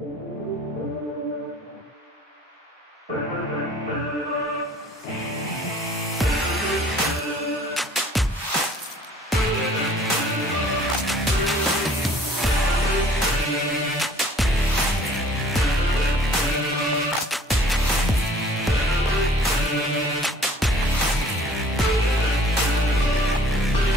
Hey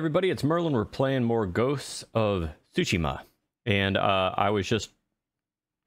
everybody, it's Merlin. We're playing more Ghosts of Tsushima, and uh, I was just,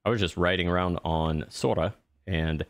I was just riding around on Sora, and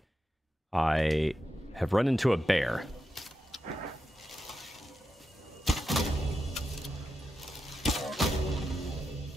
I have run into a bear.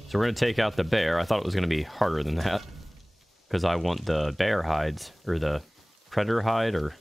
So we're gonna take out the bear. I thought it was gonna be harder than that, because I want the bear hides or the predator hide or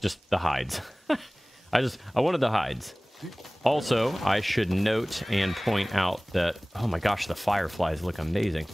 just the hides. I just I wanted the hides. Also, I should note and point out that, oh my gosh, the fireflies look amazing.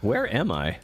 Where am I?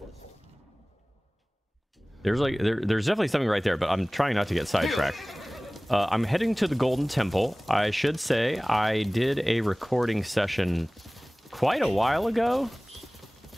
There's like, there, there's definitely something right there, but I'm trying not to get sidetracked. Uh, I'm heading to the Golden Temple. I should say I did a recording session quite a while ago,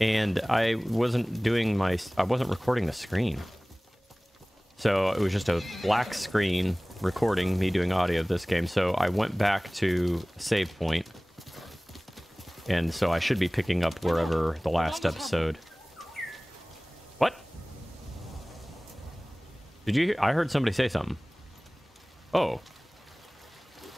and I wasn't doing my, I wasn't recording the screen. So it was just a black screen recording me doing audio of this game. So I went back to save point. And so I should be picking up wherever the last episode. What? Did you hear? I heard somebody say something. Oh.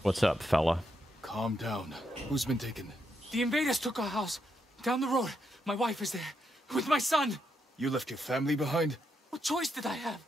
What's up, fella? Calm down. Who's been taken? The invaders took our house. Down the road. My wife is there. With my son. You left your family behind? What choice did I have?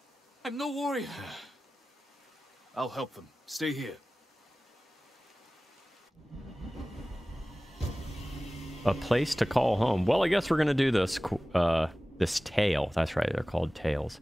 I'm no warrior. I'll help them. Stay here. A place to call home. Well, I guess we're gonna do this. Uh, this tale. That's right. They're called tales.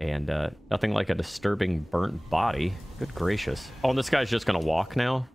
And uh, nothing like a disturbing burnt body. Good gracious. Oh, and this guy's just gonna walk now,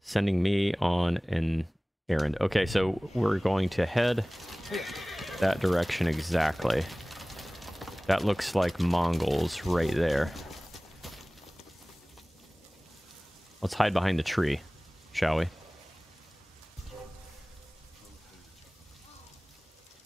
sending me on an errand. Okay, so we're going to head that direction exactly. That looks like Mongols right there. Let's hide behind the tree, shall we?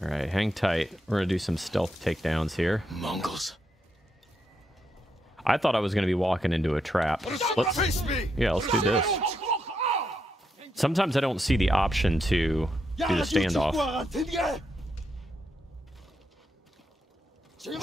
Alright, hang tight. We're gonna do some stealth takedowns here. Mongols. I thought I was gonna be walking into a trap. Let's, yeah, let's do this. Sometimes I don't see the option to do the standoff. Got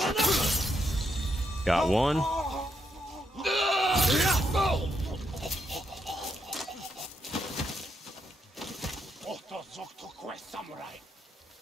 oh. one.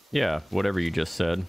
Yeah, whatever you just said.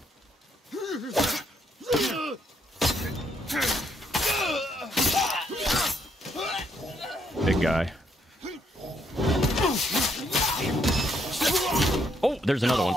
Big guy. Oh, there's another one.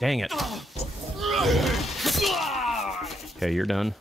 Dang it. Okay, you're done.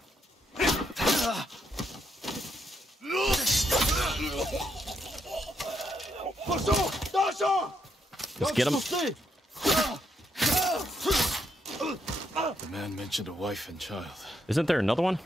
Let's get him. The man mentioned a wife and child. Isn't there another one?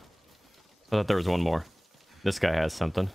I thought there was one more. This guy has something.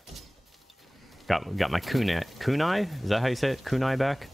Got got my kunai. Kunai? Is that how you say it? Kunai back?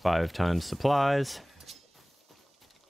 Five times supplies.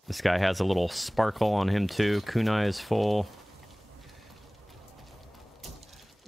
This guy has a little sparkle on him too. Kunai is full.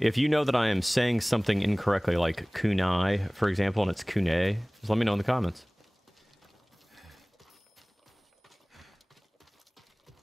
If you know that I am saying something incorrectly, like kunai, for example, and it's kune, just let me know in the comments.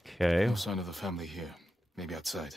Okay. No sign of the family here. Maybe outside.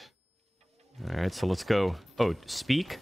All right, so let's go. Oh, speak.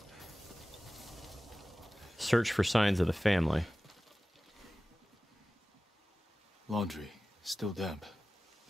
Search for signs of the family. Laundry. Still damp.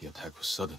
The attack was sudden.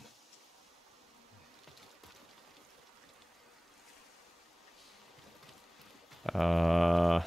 Uh.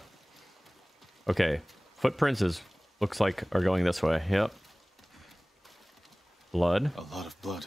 Okay. Footprints is looks like are going this way. Yep. Blood. A lot of blood.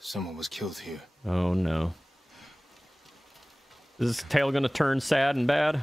Someone was killed here. Oh no. Is his tail gonna turn sad and bad?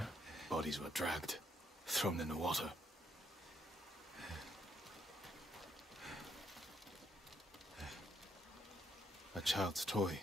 Bodies were dragged, thrown in the water. A child's toy.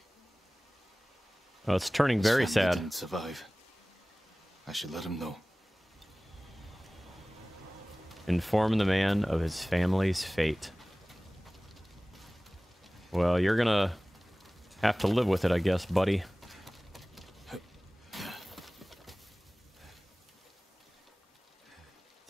Oh, it's turning very sad. Didn't survive. I should let him know. Inform the man of his family's fate. Well, you're gonna have to live with it, I guess, buddy.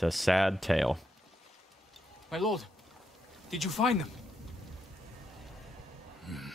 It's a sad tale. My lord, did you find them? Hmm.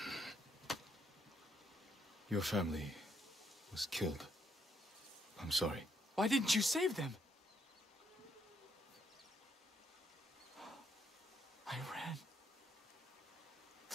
Your family was killed. I'm sorry. Why didn't you save them? I ran.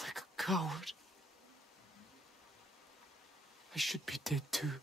Like a coward. I should be dead too.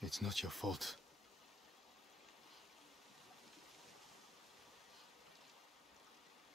It's not your fault.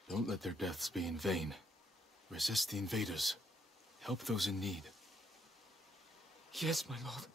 Don't let their deaths be in vain. Resist the invaders. Help those in need. Yes, my lord.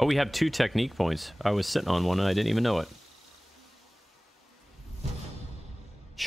Oh, we have two technique points. I was sitting on one and I didn't even know it.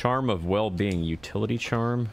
Charm of well-being, utility charm.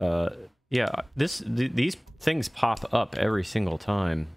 Uh, yeah, this th these things pop up every single time.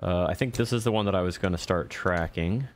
Uh, I think this is the one that I was going to start tracking.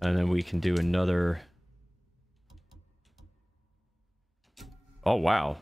And then we can do another... Oh, wow.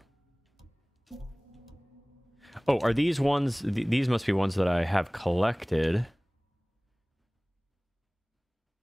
Oh, are these ones... Th these must be ones that I have collected.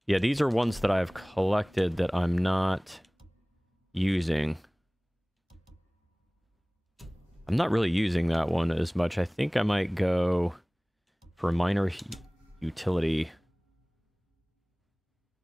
Yeah, these are ones that I've collected that I'm not using. I'm not really using that one as much. I think I might go for minor utility.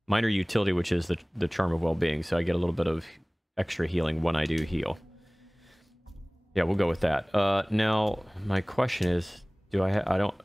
Minor utility, which is the, the charm of well-being. So I get a little bit of extra healing when I do heal. Yeah, we'll go with that. Uh, now, my question is, do I... I don't...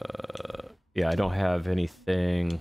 Uh, yeah, I don't have anything...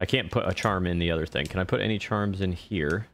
I can't put a charm in the other thing. Can I put any charms in here?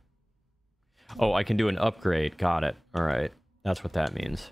Oh, I can do an upgrade. Got it. All right. That's what that means.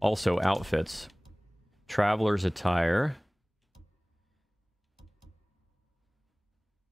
Also, outfits. Traveler's attire.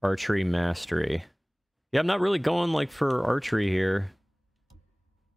Archery mastery. Yeah, I'm not really going like for archery here.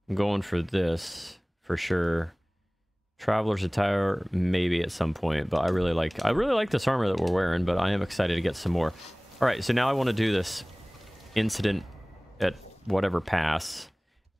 I'm going for this for sure. Traveler's attire, maybe at some point, but I really like I really like this armor that we're wearing, but I am excited to get some more. All right, so now I want to do this incident at whatever pass,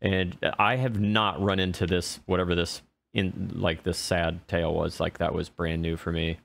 and I have not run into this whatever this in like this sad tale was. Like that was brand new for me.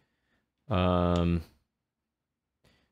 Um.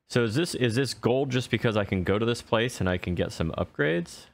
So is this is this gold just because I can go to this place and I can get some upgrades?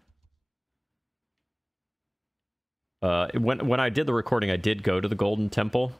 Uh, when when I did the recording, I did go to the Golden Temple,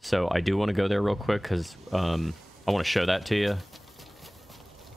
so I do want to go there real quick because um, I want to show that to you.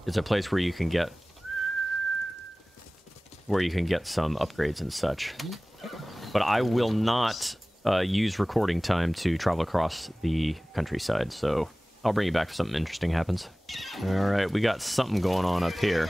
It's a place where you can get where you can get some upgrades and such. But I will not uh, use recording time to travel across the countryside, so I'll bring you back if something interesting happens. All right, we got something going on up here.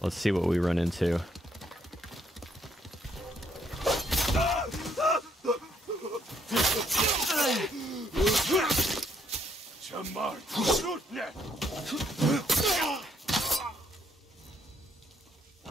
Let's see what we run into.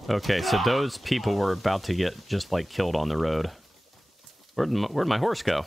Okay, so those people were about to get just like killed on the road. Where'd my, where'd my horse go?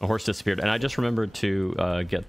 My horse disappeared, and I just remembered to uh, get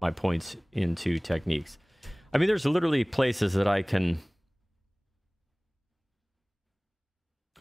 my points into techniques. I mean, there's literally places that I can.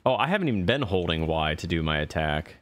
Oh, I haven't even been holding Y to do my attack.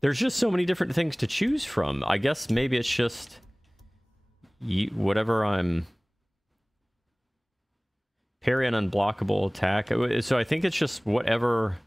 There's just so many different things to choose from. I guess maybe it's just whatever I'm parry an unblockable attack. So I think it's just whatever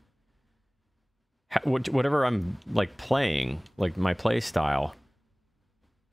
whatever I'm like playing, like my play style.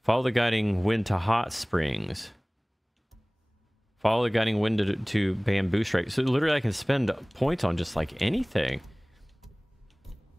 Follow the guiding wind to hot springs. Follow the guiding wind to, to bamboo strike. So literally I can spend points on just like anything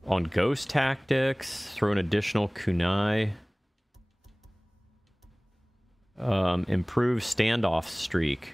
on Ghost Tactics. Throw an additional kunai. Um, improve standoff streak.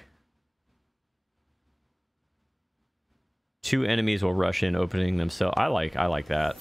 Two enemies will rush in, opening themselves. I like, I like that.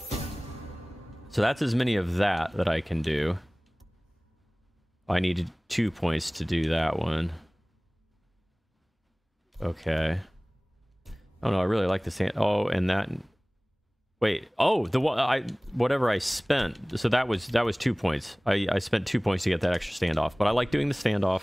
So that's as many of that that I can do. I needed two points to do that one. Okay. Oh no, I really like the sand. Oh, and that Wait. Oh, the I whatever I spent. So that was that was two points. I I spent two points to get that extra standoff. But I like doing the standoff.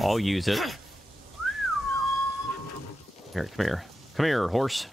I'll use it. Here, come here, come here, horse.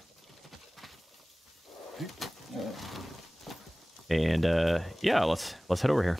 And uh, yeah, let's let's head over here.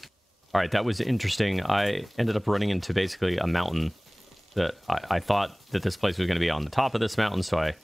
All right, that was interesting. I ended up running into basically a mountain that I, I thought that this place was going to be on the top of this mountain, so I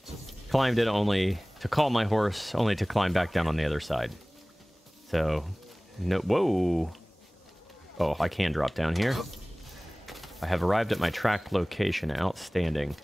climbed it only to call my horse, only to climb back down on the other side. So, no, whoa. Oh, I can drop down here. I have arrived at my track location. Outstanding.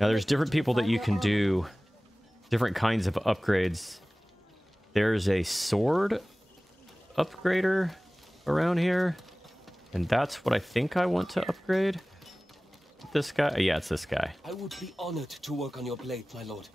Now, there's different people that you can do different kinds of upgrades. There's a sword upgrader around here. And that's what I think I want to upgrade. This guy? Yeah, it's this guy. I would be honored to work on your blade, my lord.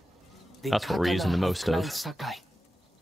The That's what we're using the most Clan of. Sakai.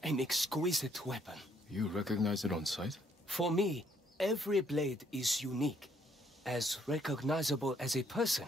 An exquisite weapon. You recognize it on sight? For me, every blade is unique. As recognizable as a person.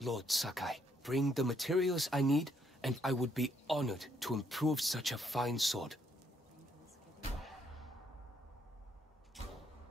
Lord Sakai, bring the materials I need, and I would be honored to improve such a fine sword.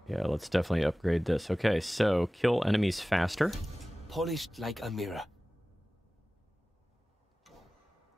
Yeah, let's definitely upgrade this. Okay, so kill enemies faster. Polished like a mirror.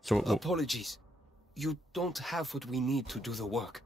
So Apologies. You don't have what we need to do the work.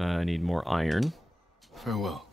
uh, I need more iron. Farewell.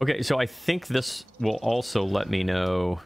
Okay, so I think this will also let me know.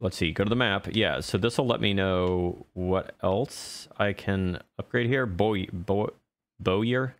Let's see, go to the map. Yeah, so this will let me know what else I can upgrade here. Bow, bow, bowyer.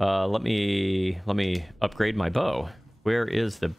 Uh, let me let me upgrade my bow. Where is the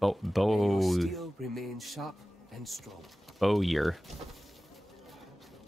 bow May bow steel remain sharp and strong. bowyer?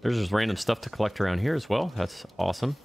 There's just random stuff to collect around here as well. That's awesome.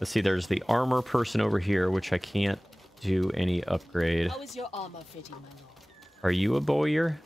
Let's see, there's the armor person over here, which I can't do any upgrade. How is your armor fitting, my lord? Are you a bowyer?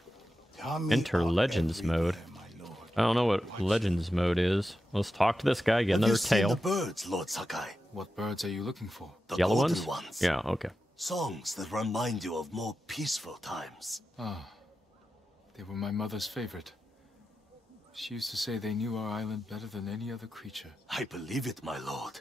Kami Enter Legends mode. My lord. I don't know what Legends mode is. Let's talk to this guy, get Have another you seen tail. the birds, Lord Sakai? What birds are you looking for? The Yellow ones? ones. Yeah, okay. Songs that remind you of more peaceful times. Ah, they were my mother's favorite. She used to say they knew our island better than any other creature. I believe it, my lord.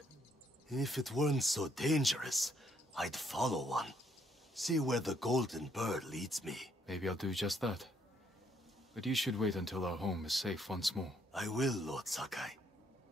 If it weren't so dangerous, I'd follow one. See where the golden bird leads me. Maybe I'll do just that. But you should wait until our home is safe once more. I will, Lord Sakai.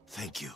Thank you.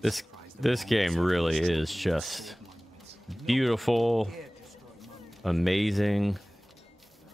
This this game really is just beautiful, amazing.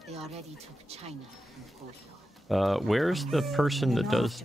They already took China from the courtyard. Uh, where's the person that does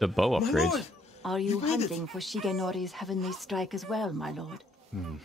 the bow upgrades? Are you hunting for Shigenori's heavenly strike as well, my lord? Hmm.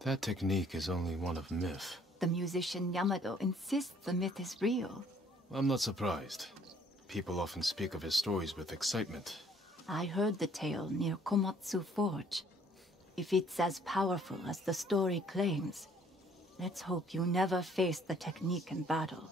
That technique is only one of myth. The musician Yamato insists the myth is real. I'm not surprised. People often speak of his stories with excitement. I heard the tale near Komatsu Forge. If it's as powerful as the story claims, let's hope you never face the technique in battle.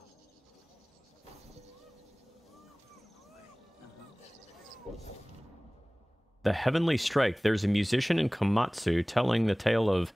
The Heavenly Strike. There's a musician in Komatsu telling the tale of,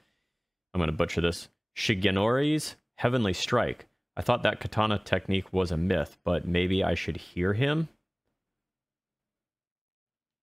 I'm going to butcher this, Shigenori's Heavenly Strike. I thought that katana technique was a myth, but maybe I should hear him.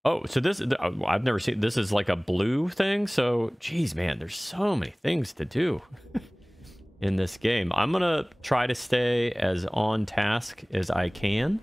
Oh, so this, th- uh, I've never seen, this is like a blue thing. So, geez, man, there's so many things to do in this game. I'm going to try to stay as on task as I can.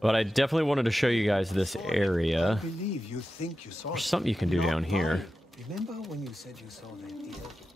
But I definitely wanted to show you guys this area. you think you saw There's something you can do down here. Remember when you said you saw that deer with two heads?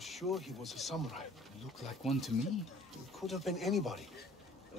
And you're sure he was a samurai? Looked like one to me. It could have been anybody.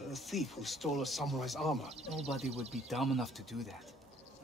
A thief who stole a samurai's armor. Nobody would be dumb enough to do that.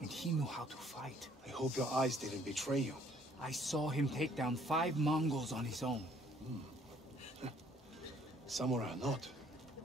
And he knew how to fight. I hope your eyes didn't betray you. I saw him take down five Mongols on his own. Hmm. Samurai or not,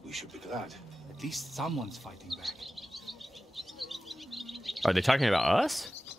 we should be glad. At least someone's fighting back. Are they talking about us?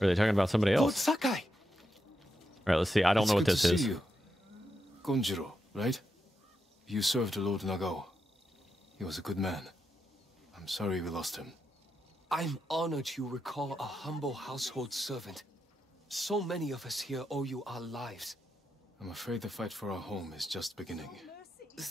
Or are they talking about somebody Lord else? Sakai, right, let's see. I don't It's know what good this to is. See you. Gonjiro, right? You served Lord Nagao. He was a good man. I'm sorry we lost him. I'm honored you recall a humble household servant. So many of us here owe you our lives. I'm afraid the fight for our home is just beginning.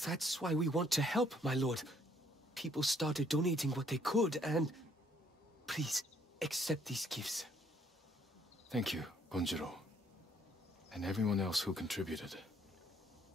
That's why we want to help, my lord. People started donating what they could, and... Please, accept these gifts. Thank you, Gonjiro. And everyone else who contributed.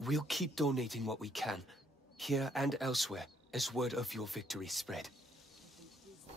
We'll keep donating what we can, here and elsewhere, as word of your victory spread.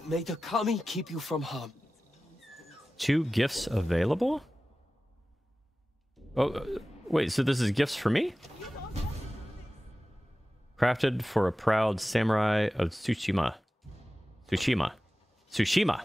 May the Kami keep you from harm. Two gifts available? Oh, uh, wait, so this is gifts for me? Crafted for a proud samurai of Tsushima. Tsushima. Tsushima.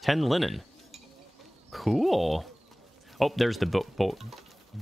10 linen. Cool. Oh, there's the bo bo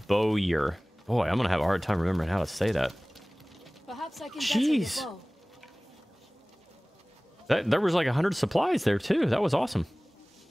bowyer. Boy, I'm gonna have a hard time remembering how to say that. Perhaps I can Jeez. That there was like a hundred supplies there too. That was awesome.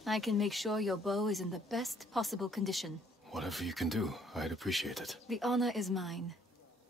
I can make sure your bow is in the best possible condition. Whatever you can do, I'd appreciate it. The honor is mine.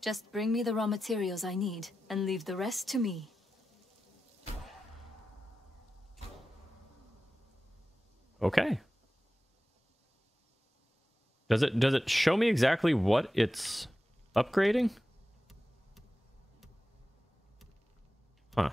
Just bring me the raw materials I need, and leave the rest to me. Okay. Does it does it show me exactly what it's upgrading? Huh.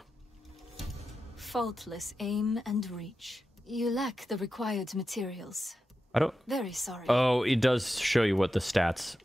Faultless aim and reach. You lack the required materials. I don't Very sorry. Oh, it does show you what the stats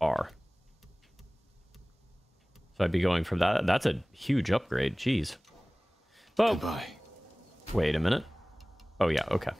are. So I'd be going from that. That's a huge upgrade. Jeez. Oh, Goodbye. wait a minute. Oh, yeah, okay.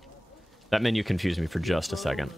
That menu confused me for just a second.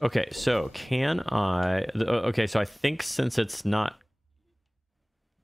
Okay, so can I... Okay, so I think since it's not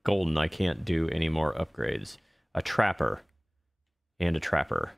golden, I can't do any more upgrades. A trapper and a trapper.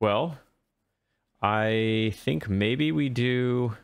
Well, I think maybe we do...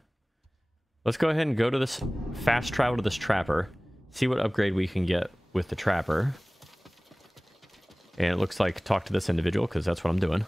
Let's go ahead and go to this... Fast travel to this trapper. See what upgrade we can get with the trapper. And it looks like talk to this individual, because that's what I'm doing.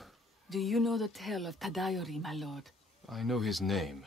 Do you know the tale of Tadayori, my lord? I know his name,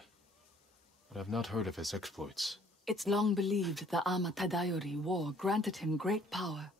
but I've not heard of his exploits. It's long believed the Ama Tadayori war granted him great power.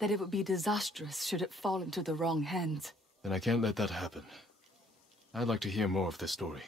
That it would be disastrous should it fall into the wrong hands. Then I can't let that happen. I'd like to hear more of this story.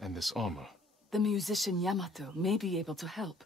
And this armor. The musician Yamato may be able to help.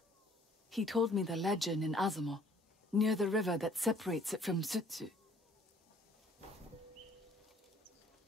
He told me the legend in Azamo, near the river that separates it from Tsutsu.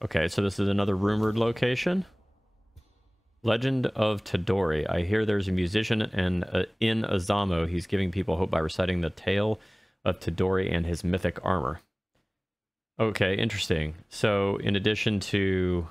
Okay, so this is another rumored location. Legend of Tadayori. I hear there's a musician and uh, in Azamo. He's giving people hope by reciting the tale of Tadayori and his mythic armor. Okay, interesting. So in addition to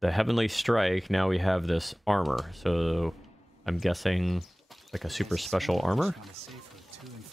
the heavenly strike, now we have this armor. So I'm guessing like a super special armor.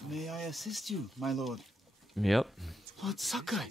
May I assist you, my lord? Yep. Lord Sakai,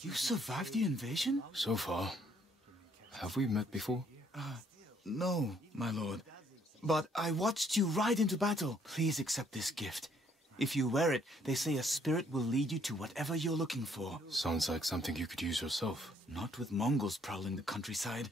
you survived the invasion? So far. Have we met before? Uh, no, my lord. But I watched you ride into battle. Please accept this gift. If you wear it, they say a spirit will lead you to whatever you're looking for. Sounds like something you could use yourself. Not with Mongols prowling the countryside.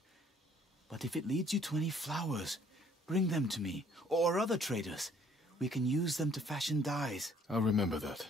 But if it leads you to any flowers, bring them to me, or other traders. We can use them to fashion dyes. I'll remember that.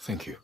Thank you.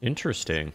Interesting.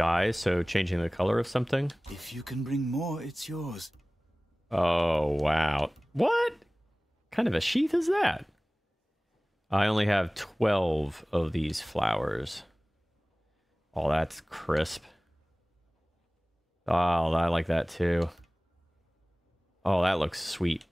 Dye, so changing the color of something. If you can bring more, it's yours. Oh, wow. What kind of a sheath is that? I only have 12 of these flowers. Oh, that's crisp. Oh, I like that too. Oh, that looks sweet.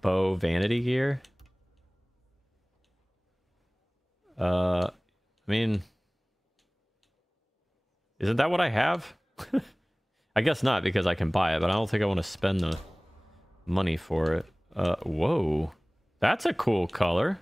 Bow vanity gear. Uh, I mean, isn't that what I have? I guess not because I can buy it, but I don't think I want to spend the money for it. Uh, whoa. That's a cool color.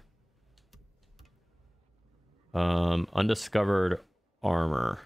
Um, undiscovered armor.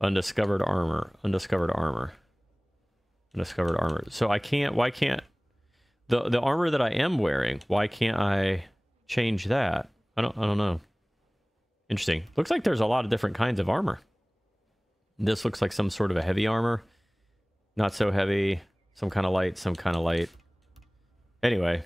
Undiscovered armor. Undiscovered armor. Undiscovered armor. So I can't, why can't, the, the armor that I am wearing, why can't I change that? I don't, I don't know. Interesting. Looks like there's a lot of different kinds of armor. This looks like some sort of a heavy armor. Not so heavy. Some kind of light, some kind of light. Anyway,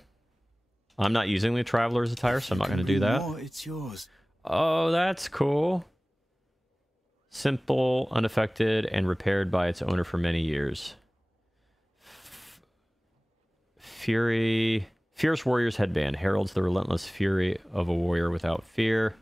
I'm not using the Traveler's attire, so I'm not going to do that. More, it's yours. Oh, that's cool. Simple, unaffected, and repaired by its owner for many years. Fury. Fierce Warrior's Headband heralds the relentless fury of a warrior without fear.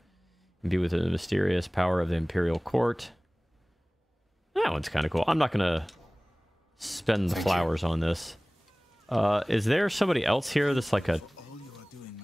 Imbued with the mysterious power of the Imperial Court. That one's kind of cool. I'm not going to spend the Thank flowers on this. Uh, is there somebody else here that's like a... All you are doing.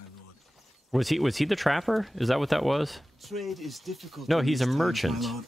Was he was he the trapper? Is that what that was? Trade is difficult. No, he's a merchant. My.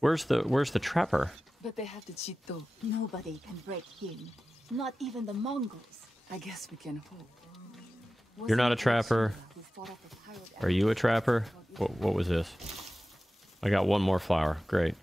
Where's the Where's the trapper? But they have the Chito. Nobody can break him. Not even the Mongols. I guess we can hope. You're not a Wasn't it trapper. Ursula who fought off the pirate Are you a trapper? What, what was this? I got one more flower. Great.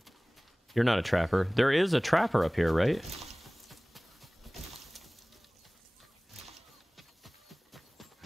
You're not a trapper. There is a trapper up here, right?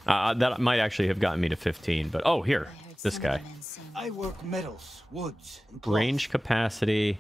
Uh, that might actually have gotten me to 15, but oh, here, this guy. of the men saying I work metals, woods, and. Range capacity,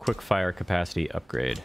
quick fire capacity upgrade.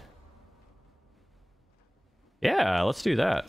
Yeah, let's do that.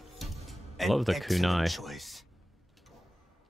I love the kunai. Choice.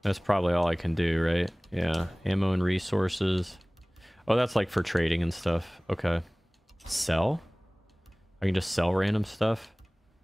That's probably all I can do, right? Yeah, ammo and resources. Oh, that's like for trading and stuff. Okay. Sell? I can just sell random stuff?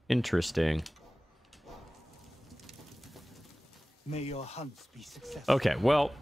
Interesting. May your hunts be successful. Okay, well,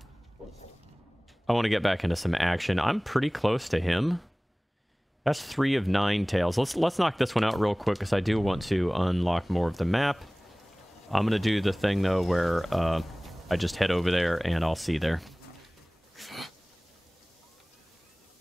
I want to get back into some action. I'm pretty close to him. That's three of nine tails. Let's let's knock this one out real quick because I do want to unlock more of the map. I'm gonna do the thing though where uh, I just head over there and I'll see there.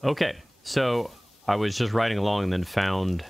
Okay, so I was just riding along and then found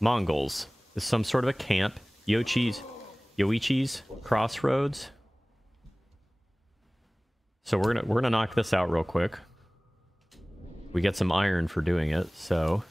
Mongols. It's some sort of a camp. Yochi's, Yoichi's Crossroads. So we're gonna we're gonna knock this out real quick. We get some iron for doing it, so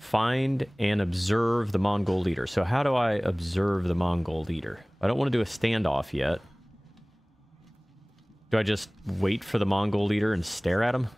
find and observe the Mongol leader. So how do I observe the Mongol leader? I don't want to do a standoff yet. Do I just wait for the Mongol leader and stare at him?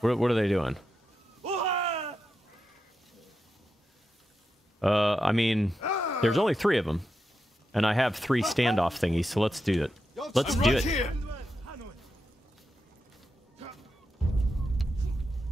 What, what are they doing? Uh, I mean, there's only three of them, and I have three standoff thingies, so let's do it. Let's do it.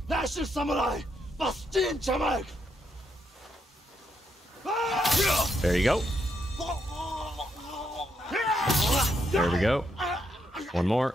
National samurai. There you go. There we go. One more.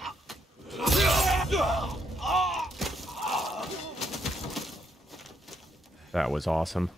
That was awesome.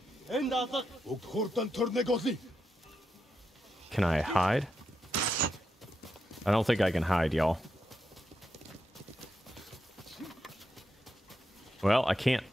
Can I hide? I don't think I can hide, y'all. Well, I can't.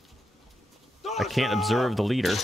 I can't observe the leader.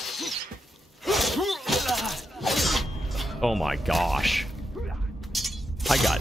Oh my gosh. I got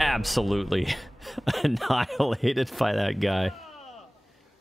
absolutely annihilated by that guy.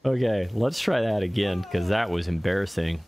Okay, let's try that again because that was embarrassing.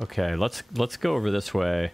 Okay, let's let's go over this way.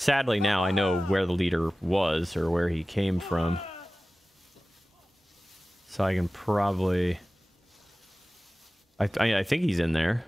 Sadly, now I know where the leader was or where he came from. So I can probably... I, I, I think he's in there.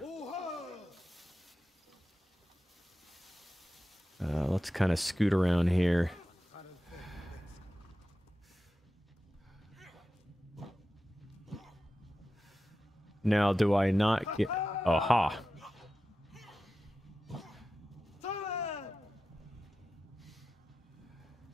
Uh, let's kind of scoot around here. Now, do I not get... Aha.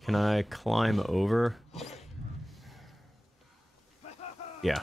Can I climb over? Yeah.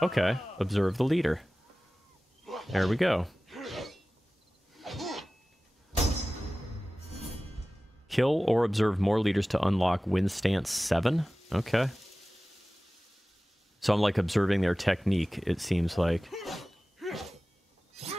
Okay, observe the leader. There we go. Kill or observe more leaders to unlock wind stance 7. Okay. So I'm like observing their technique, it seems like.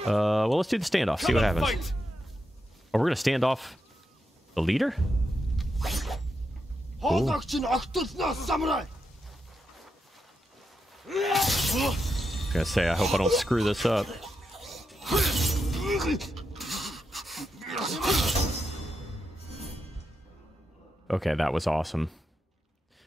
Uh, well, let's do the standoff. Come see what happens. Fight. Oh, we're gonna stand off the leader. Oh. I'm gonna say, I hope I don't screw this up. Okay, that was awesome.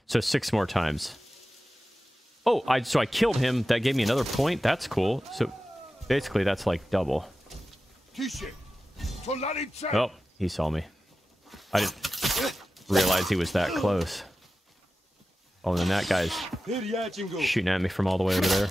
So six more times. Oh, I so I killed him. That gave me another point. That's cool. So basically, that's like double. Oh, he saw me. I didn't realize he was that close. Oh, and then that guy's shooting at me from all the way over there.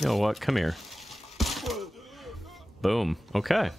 You know what? Come here. Boom. Okay. I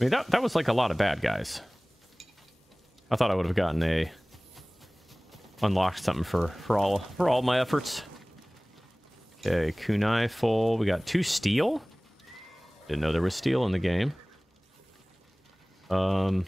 mean, that, that was like a lot of bad guys. I thought I would have gotten a... Unlocked something for, for all for all my efforts. Okay, kunai full. We got two steel. Didn't know there was steel in the game. Um...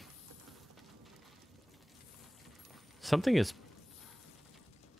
Something is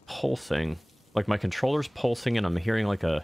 pulsing. Like my controller's pulsing and I'm hearing like a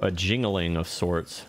a jingling of sorts.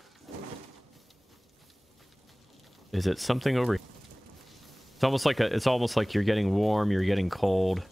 Is it something over It's almost like a it's almost like you're getting warm, you're getting cold.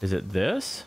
Is it this?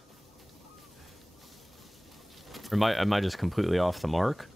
Or am I am I just completely off the mark?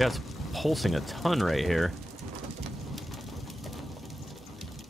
Yeah, it's pulsing a ton right here.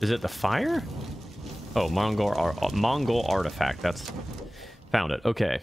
Is it the fire? Oh, Mongol ar Mongol artifact. That's found it. Okay.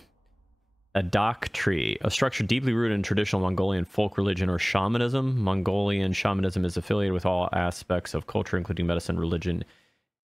A dak tree, a structure deeply rooted in traditional Mongolian folk religion or shamanism. Mongolian shamanism is affiliated with all aspects of culture, including medicine, religion,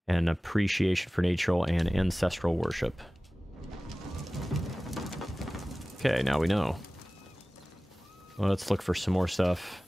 and appreciation for natural and ancestral worship. Okay, now we know. Well, let's look for some more stuff.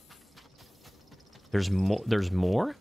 There's more. There's more.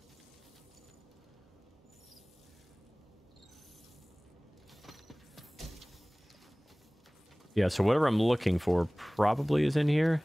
Yeah, so whatever I'm looking for probably is in here.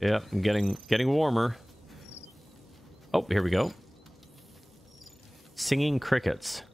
Yeah, I'm getting getting warmer. Oh, here we go. Singing crickets.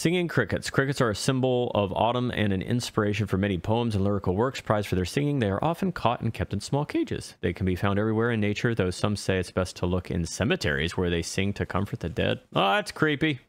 Singing crickets. Crickets are a symbol of autumn and an inspiration for many poems and lyrical works. Prized for their singing, they are often caught and kept in small cages. They can be found everywhere in nature, though some say it's best to look in cemeteries where they sing to comfort the dead. Oh, that's creepy.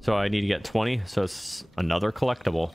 So I need to get 20, so it's another collectible.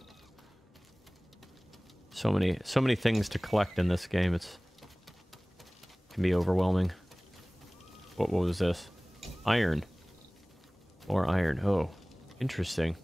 So many, so many things to collect in this game. It's can be overwhelming. What, what was this? Iron. More iron. Oh, interesting.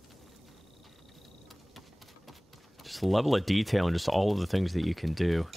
Just level of detail and just all of the things that you can do.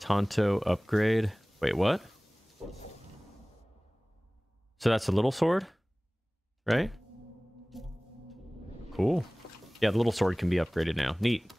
Tanto upgrade. Wait, what? So that's a little sword? Right? Cool. Yeah, the little sword can be upgraded now. Neat.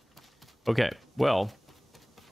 Okay, well,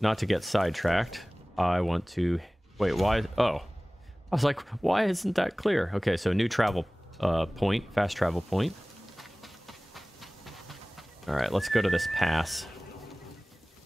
not to get sidetracked, I want to... Wait, why? Oh, I was like, why isn't that clear? Okay, so new travel uh, point, fast travel point. All right, let's go to this pass.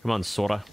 Come on, Sora.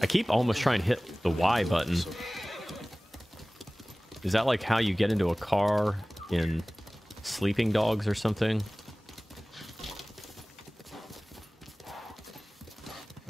I keep almost trying to hit the Y button. Is that like how you get into a car in Sleeping Dogs or something?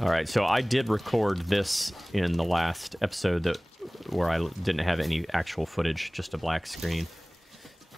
All right, so I did record this in the last episode that where I didn't have any actual footage, just a black screen.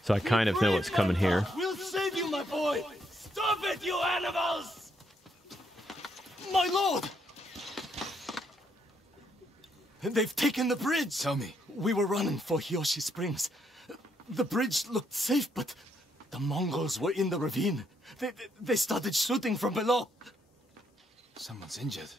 So I kind of know what's coming here. We'll save you, my boy! Stop it, you animals! My lord! They've taken the bridge! Tell me. We were running for Hiyoshi Springs. The bridge looked safe, but the Mongols were in the ravine. They, they started shooting from below. Someone's injured.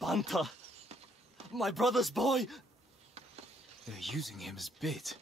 Banta, my brother's boy, they're using him as bait.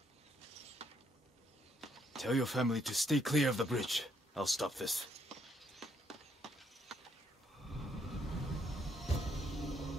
Tell your family to stay clear of the bridge. I'll stop this.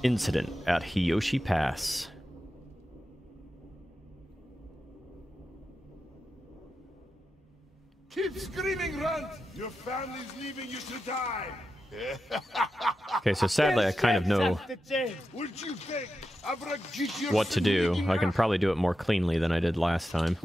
Incident at Hiyoshi Pass. Keep screaming, Runt! Your family's leaving you to die! Okay, so sadly I kind of know What you think? Abracadabra, your what to do. I can probably do it more cleanly than I did last time.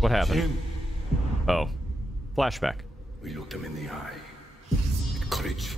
What happened? Oh, flashback. We looked him in the eye. With courage.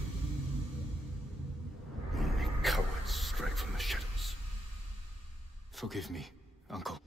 Only cowards strike from the shadows. Forgive me, Uncle.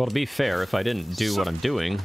Well, to be fair, if I didn't do what I'm doing,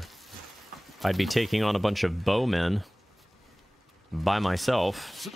I'd be taking on a bunch of bowmen by myself.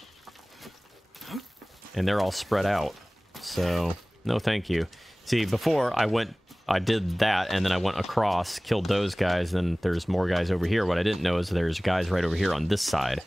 And they're all spread out. So, no thank you. See, before I went, I did that, and then I went across, killed those guys, then there's more guys over here. What I didn't know is there's guys right over here on this side.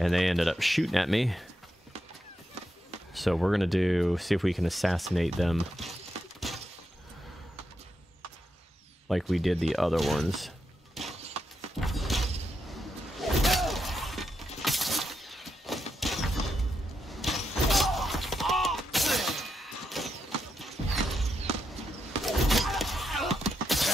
And they ended up shooting at me. So we're gonna do, see if we can assassinate them. Like we did the other ones.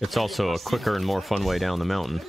It's also a quicker and more fun way down the mountain.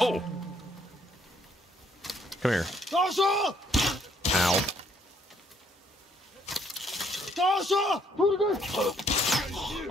Oh! Come here.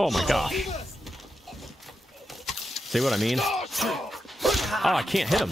Oh my gosh. See what I mean? Oh, I can't hit him.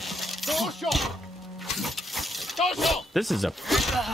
This is a...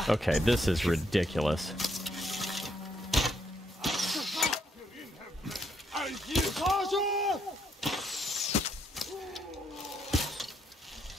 Okay, this is ridiculous.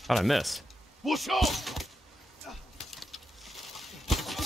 How'd I miss? There's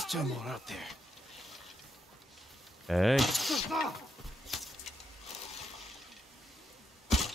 two more out there. Hey.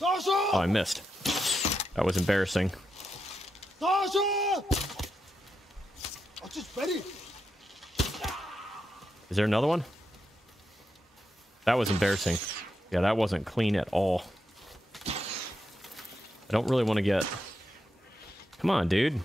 Oh, I missed. That was embarrassing. Is there another one? That was embarrassing. Yeah, that wasn't clean at all. I don't really want to get... Come on, dude.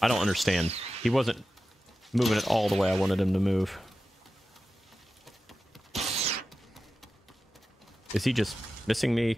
I don't understand. He wasn't moving it all the way I wanted him to move. Is he just missing me?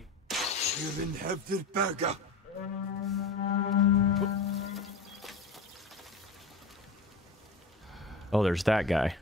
Oh, there's that guy.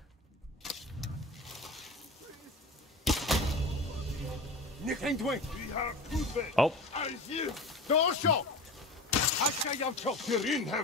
Oh.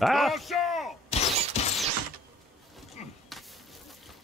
Ah.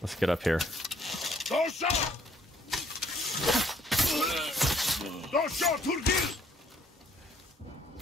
Let's get up here.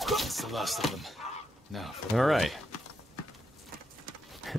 That's the last of them. Now, for All right.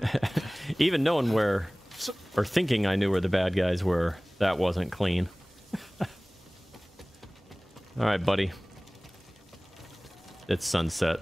Even knowing where, or thinking I knew where the bad guys were, that wasn't clean. All right, buddy. It's sunset.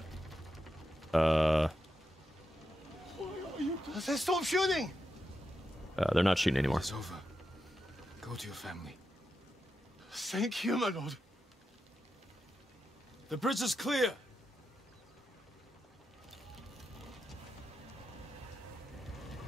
Uh, They stop shooting! uh, they're not shooting anymore. It's over. Go to your family. Thank you, my lord. The bridge is clear.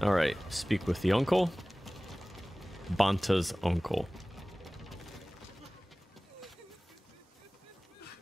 All right, speak with the uncle. Banta's uncle.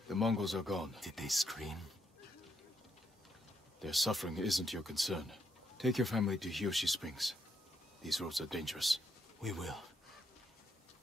The Mongols are gone. Did they scream? Their suffering isn't your concern. Take your family to Hiyoshi Springs. These roads are dangerous. We will.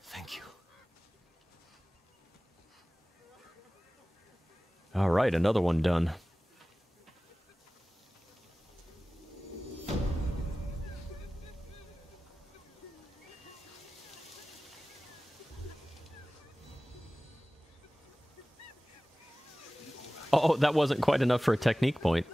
Thank you. All right, another one done. Oh, that wasn't quite enough for a technique point.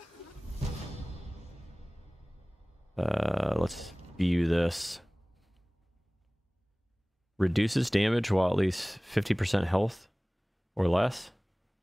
Uh, let's view this. Reduces damage while at least 50% health or less.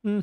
Hmm.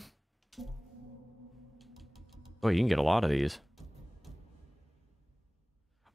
Oh, you can get a lot of these.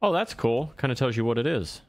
Oh, that's cool. Kind of tells you what it is.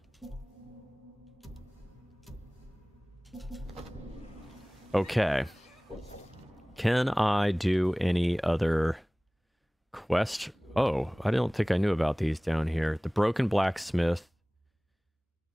Okay. Can I do any other quest? Oh, I don't think I knew about these down here. The Broken Blacksmith.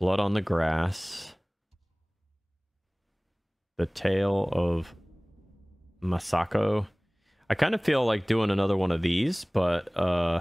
Blood on the Grass. The Tale of Masako. I kind of feel like doing another one of these, but uh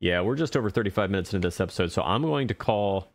yeah, we're just over 35 minutes into this episode, so I'm going to call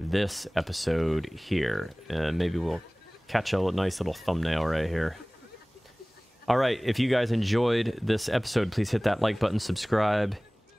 this episode here. And maybe we'll catch a nice little thumbnail right here. All right, if you guys enjoyed this episode, please hit that like button, subscribe,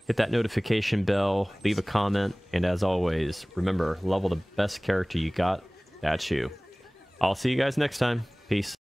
hit that notification bell, leave a comment, and as always, remember, level the best character you got. That's you. I'll see you guys next time. Peace.